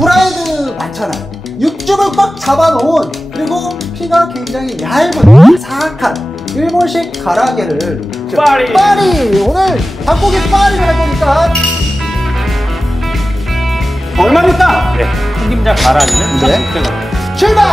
프라이드 많잖아요. 육즙을 꽉 잡아놓은 그리고 피가 굉장히 얇은 사악한 일본식 가라게를 파리! 파리! 오늘 닭고기 파리를 할 거니까 얼마입니까? 네. 흑임자 가라지는 네. 1,600원. 출발!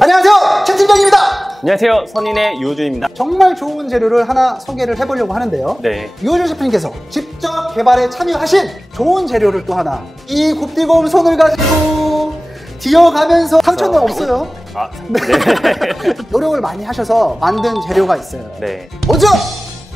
안녕하세요 최 팀장입니다 안녕하세요. 선인의 유호준입니다. 정말 좋은 재료를 하나 소개를 해보려고 하는데요 네. 유호준 셰프님께서 직접 개발에 참여하신 좋은 재료를 또 하나 이 곱디고운 손을 가지고 디어가면서 상처는 없어요 아, 네. 노력을 많이 하셔서 만든 재료가 있어요 네. 뭐죠?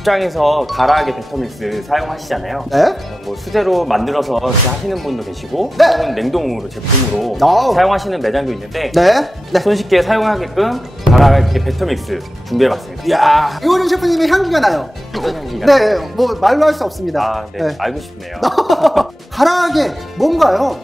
직장에서 가라하게 베터믹스 사용하시잖아요. 네? 뭐 수제로 만들어서 이렇게 하시는 분도 계시고 네. 혹은 냉동으로 제품으로 아우. 사용하시는 매장도 있는데 네? 네 손쉽게 사용하게끔 가라하게 베터믹스 준비해봤습니다. 이야 유호준 셰프님의 향기가 나요 어떤 향기가? 네, 뭐 말로 할 수 없습니다 아, 네. 네. 알고 싶네요. 가라하게 뭔가요?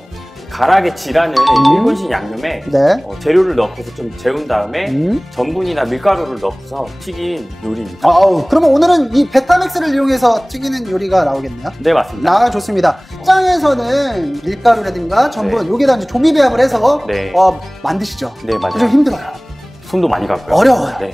가라하게 지라는 음. 일본식 양념에 네 어, 재료를 넣고서 좀 재운 다음에 음. 전분이나 밀가루를 넣고서 튀긴 요리입니다. 아우 그러면 오늘은 이 베타맥스를 이용해서 튀기는 요리가 나오겠네요 네, 맞습니다. 아 좋습니다 식장에서는 밀가루라든가 전분 네. 여기다 이제 조미 배합을 해서 네. 어, 만드시죠 네, 맞아요. 좀 힘들어요 손도 많이 가고요. 어려워요. 네.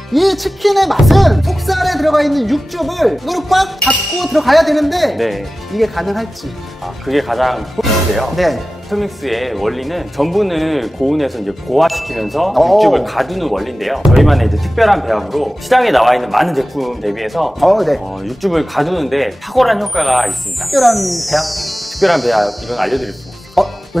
이 치킨의 맛은 속살에 들어가 있는 육즙을 이거로 꽉 잡고 들어가야 되는데 네. 이게 가능할지 아, 그게 가장 포인트인데요. 네 토믹스의 원리는 전분을 고온에서 이제 고화시키면서 오. 육즙을 가두는 원리인데요. 저희만의 이제 특별한 배합으로 시장에 나와 있는 많은 제품 대비해서 어, 네. 어, 육즙을 가두는데 탁월한 효과가 있습니다. 특별한 대학 특별한 배합 이건 알려드릴 수 없어요. 어? 왜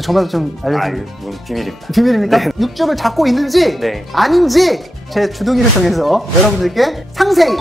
저만 좀 아, 알려주세요 이건 비밀입니다. 비밀입니까? 네. 육즙을 잡고 있는지 네. 아닌지 제 주둥이를 통해서 여러분들께 상세히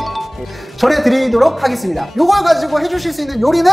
전해드리도록 하겠습니다. 이걸 가지고 해주실 수 있는 요리는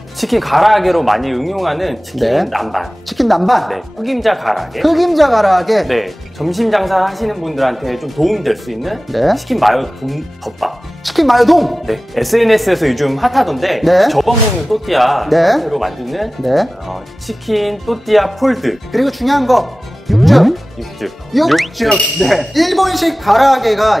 치킨 가라아게로 많이 응용하는 치킨 네. 남반. 치킨 남반, 네. 흑임자 가라아게. 흑임자 가라하게, 네. 점심 장사 하시는 분들한테 좀 도움이 될 수 있는 네. 치킨 마요 돈 덮밥. 치킨 마요동, 네. SNS에서 요즘 핫하던데 네. 접어먹는 또띠아 네. 형태로 만드는 네. 어, 치킨 또띠아 폴드 그리고 중요한 거 육즙. 육즙. 육즙. 네. 일본식 가라아게가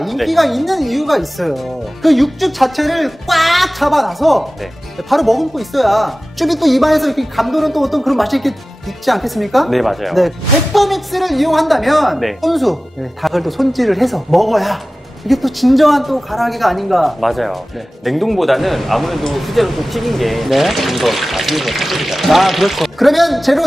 인기가 있는 이유가 있어요. 그 육즙 자체를 꽉 잡아놔서 네. 바로 머금고 있어야 즙이 또 입안에서 이렇게 감도는 또 어떤 그런 맛이 이렇게 있지 않겠습니까? 네, 맞아요. 네, 페퍼믹스를 이용한다면 네. 손수 네, 닭을 또 손질을 해서 먹어야 이게 또 진정한 또 가라아게가 아닌가. 맞아요. 네. 냉동보다는 아무래도 수제로 또 튀긴 게 좀 더 네. 맛있는 건 사실이잖아요. 아 그렇죠. 그러면 재료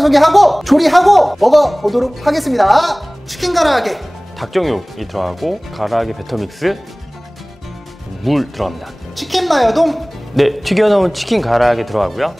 소개하고 조리하고 먹어보도록 하겠습니다. 치킨 가라아게. 닭정육이 들어가고 가라아게 batter mix 물 들어갑니다. 치킨 마요동. 네, 튀겨놓은 치킨 가라아게 들어가고요.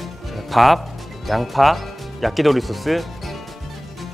밥, 양파, 야끼도리 소스,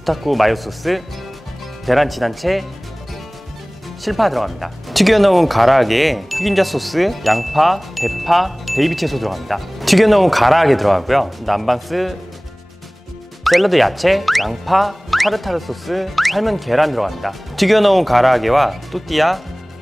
타쿠 마요 소스, 계란 지단채, 실파 들어갑니다. 튀겨놓은 가라아게에 흑임자 소스, 양파, 대파, 베이비 채소 들어갑니다. 튀겨놓은 가라아게 들어가고요. 남반스, 샐러드 야채, 양파, 타르타르 소스, 삶은 계란 들어갑니다. 튀겨놓은 가라아게와 또띠아,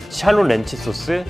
샬롯 ranch 소스,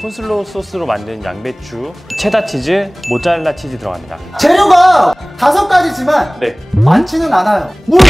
코울슬로우 소스로 만든 양배추, 체다 치즈, 모짜렐라 치즈 들어갑니다. 재료가 다섯 가지지만 네. 많지는 않아요. 물,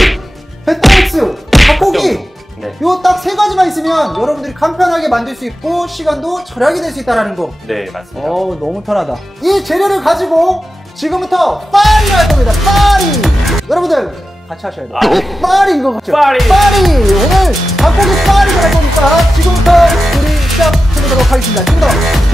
batter mix, 닭고기. 네. 요딱 세 가지만 있으면 여러분들이 간편하게 만들 수 있고 시간도 절약이 될 수 있다는 거. 네, 맞습니다. 어우 너무 편하다. 이 재료를 가지고 지금부터 파리를 할 겁니다. 파리. 여러분들 같이 하셔야 돼요. 아, 네. 파리 이거 같죠? 파리. 파리. 오늘 닭고기 파리를 할 거니까 지금부터 우리 시작해보도록 하겠습니다. 지금부터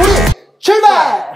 우리 출발.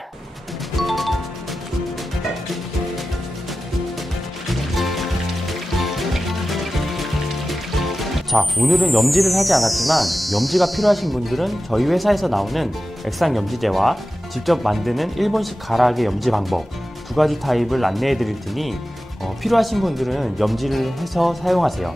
자, 오늘은 염지를 하지 않았지만 염지가 필요하신 분들은 저희 회사에서 나오는 액상 염지제와 직접 만드는 일본식 가라아게 염지 방법 두 가지 타입을 안내해 드릴 테니 어, 필요하신 분들은 염지를 해서 사용하세요.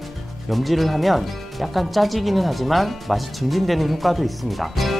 염지를 하면 약간 짜지기는 하지만 맛이 증진되는 효과도 있습니다.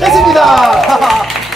했습니다.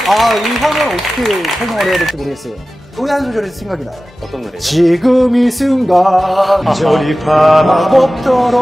아, 이 향을 어떻게 설명을 해야 될지 모르겠어요. 노래 한 소절이 생각이 나요. 어떤 노래죠? 지금 이 순간 저리 마법처럼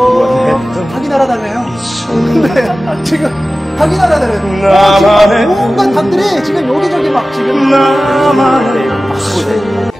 닭이 날아다녀요. 근데 지금 닭이 날아다녀요. 어, 지금 온갖 닭들이 지금 여기저기 막 지금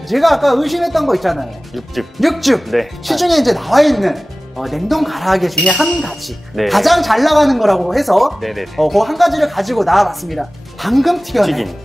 제가 아까 의심했던 거 있잖아요. 육즙. 육즙. 네. 시중에 이제 나와 있는 어, 냉동 가라아게 중에 한 가지 네. 가장 잘 나가는 거라고 해서 네네네. 어, 그 한 가지를 가지고 나와봤습니다. 방금 튀겨낸 튀긴.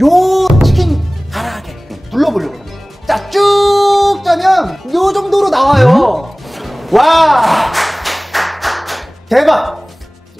요 치킨 가라하게 눌러보려고 합니다. 자, 쭉 짜면 요 정도로 나와요. 와! 대박!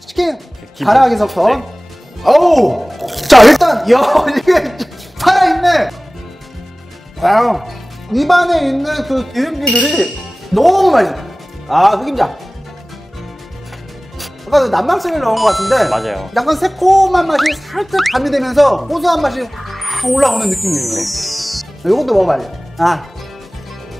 치킨. 가라하게 석선. 네. 어우! 자, 일단, 야, 이게 살아있네! 와, 입안에 있는 그 기름기들이 너무 맛있어. 아, 흑임자. 아까 남방스를 넣은 것 같은데. 맞아요. 약간 새콤한 맛이 살짝 가미되면서 고소한 맛이 확 올라오는 느낌이에요. 이것도 먹어봐야 돼. 아.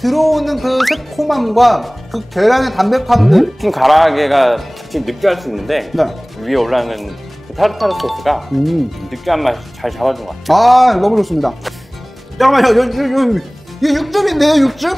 들어오는 그 새콤함과 그 계란의 담백함들. 치킨 가라아게가 같이 느끼할 수 있는데 네. 위에 올라오는 그 타르타르 소스가 음. 느끼한 맛이 잘 잡아준 것 같아요. 아, 너무 좋습니다. 잠깐만요. 요, 요, 요, 이게 육즙인데요, 육즙?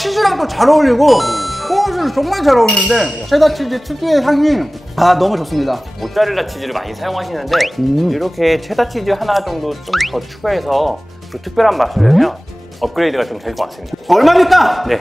치즈랑 또 잘 어울리고, 소스를 정말 잘 어울리는데, 체다 치즈 특유의 향이, 아, 너무 좋습니다. 모짜렐라 치즈를 많이 사용하시는데 음. 이렇게 체다 치즈 하나 정도 좀 더 추가해서 그 특별한 맛을 내면 업그레이드가 좀 될 것 같습니다. 얼마입니까? 네,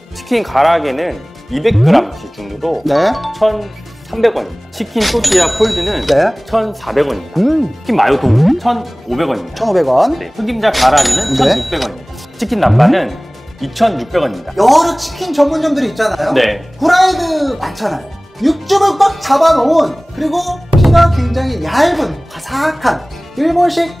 치킨 가라아게는 200g 기준으로 네. 1,300원입니다. 치킨 또띠아 폴드는 네. 1,400원입니다. 음. 치킨 마요 동 1,500원입니다. 1,500원. 네, 흑임자 가라아게는 네. 1,600원입니다. 치킨 남반은 2,600원입니다. 여러 치킨 전문점들이 있잖아요. 네. 후라이드 많잖아요. 육즙을 꽉 잡아놓은 그리고 피가 굉장히 얇은 바삭한 일본식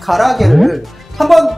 가라게를 한번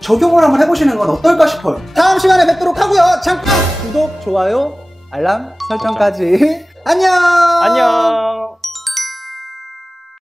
적용을 한번 해보시는 건 어떨까 싶어요. 다음 시간에 뵙도록 하고요. 잠깐 구독, 좋아요, 알람 설정까지. 안녕. 안녕.